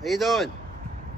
How you doing?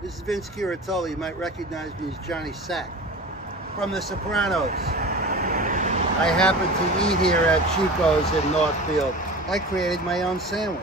This is Vince Curatola. You might recognize me as Johnny Sack from The Sopranos. I happen to eat here at Chico's in Northfield. I created my own sandwich.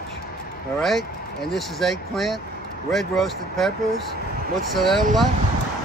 All right? And this is eggplant, red roasted peppers, mozzarella,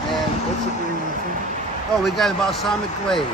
and what's the green one? Oh, we got a balsamic glaze.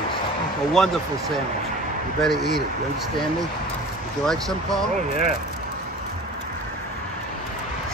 A wonderful sandwich. You better eat it. You understand me? Would you like some, Paul? Oh yeah.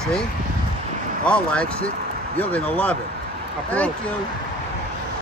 See? Paul likes it. You're gonna love it. Approve. Thank you.